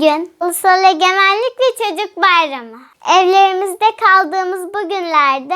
Bugün Ulusal Egemenlik ve Çocuk Bayramı. Evlerimizde kaldığımız bu günlerde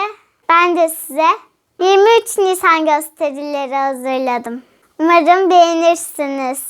ben de size 23 Nisan gösterileri hazırladım. Umarım beğenirsiniz.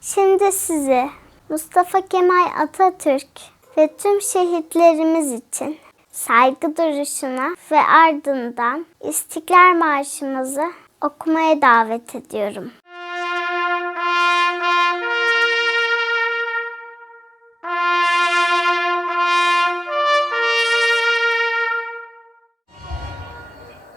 Şimdi sizi Mustafa Kemal Atatürk ve tüm şehitlerimiz için saygı duruşuna ve ardından İstiklal Marşımızı okumaya davet ediyorum.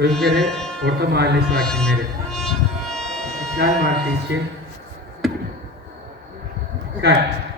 Özgere Orta Mahalle sakinleri. İstiklal Marşı için kalp.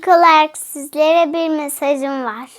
İlk olarak sizlere bir mesajım var.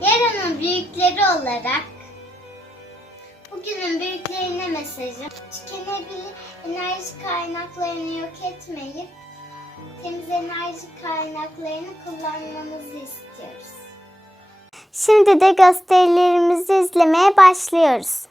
Yarının büyükleri olarak bugünün büyüklerine mesajım. Tükenebilir enerji kaynaklarını yok etmeyip temiz enerji kaynaklarını kullanmamızı istiyoruz. Şimdi de gösterilerimizi izlemeye başlıyoruz.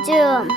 Çocuğum.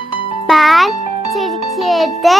Ben Türkiye'de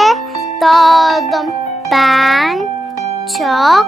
doğdum. Ben çok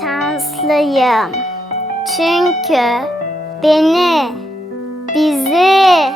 şanslıyım. Çünkü beni, bizi,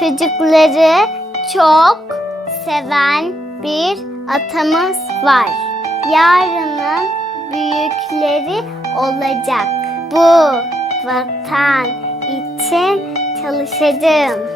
çocukları çok seven bir atamız var. Yarının büyükleri olacak. Bu vatan için çalışacağım.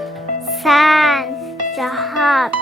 Sen rahat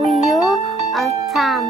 uyu atam.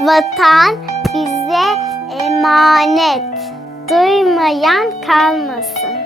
Vatan bize emanet. Duymayan kalmasın.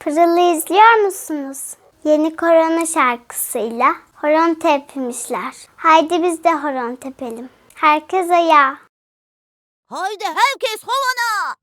Pırıl'ı izliyor musunuz? Yeni korona şarkısıyla horon tepmişler. Haydi biz de horon tepelim. Herkes ayağa. Haydi herkes havana!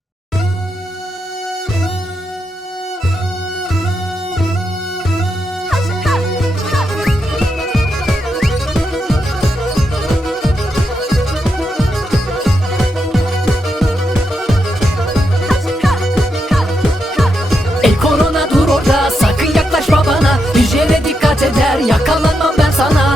El korona dur orada sakın yaklaşma bana Hijyene dikkat eder yakalanmam ben sana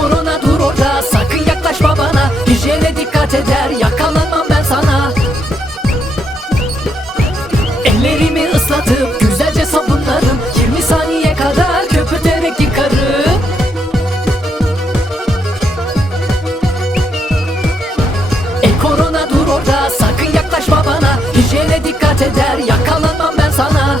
eder yakalanmam ben sana.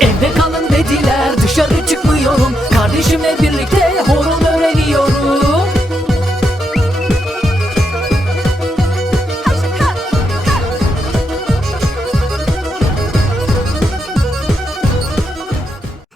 Evde kalın dediler dışarı çıkmıyorum. Kardeşimle birlikte horon öğreniyorum.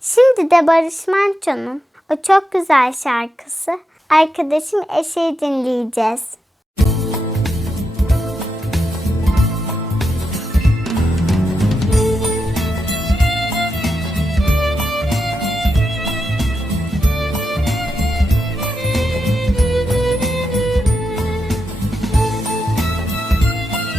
Şimdi de Barış Manço'nun o çok güzel şarkısı. Arkadaşım Eşeği dinleyeceğiz.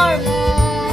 tepişiyor mu?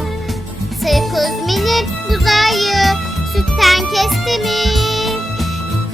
Sekuz minik buzayı sütten kesti mi?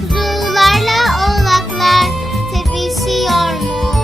Kuzularla oğlaklar tepişiyor mu?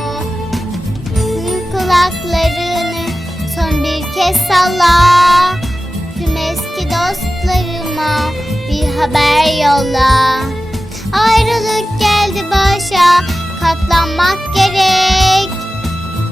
Kulaklarını son bir kez salla Tüm eski dostlarıma bir haber yolla Ayrılık geldi başa katlanmak gerek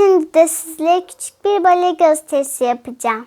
Şimdi de sizlere küçük bir bale gösterisi yapacağım.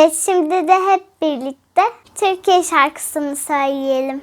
Evet şimdi de hep birlikte Türkiye şarkısını söyleyelim.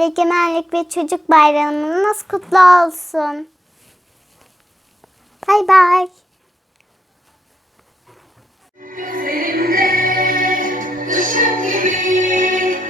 Özel Egemenlik ve Çocuk Bayramınız kutlu olsun. Bay bay. Gözlerimde ışık gibi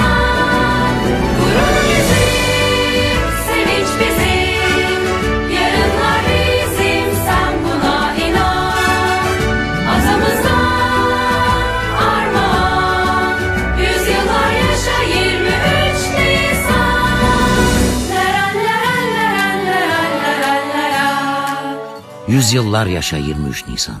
yüzyıllar yaşa 23 Nisan.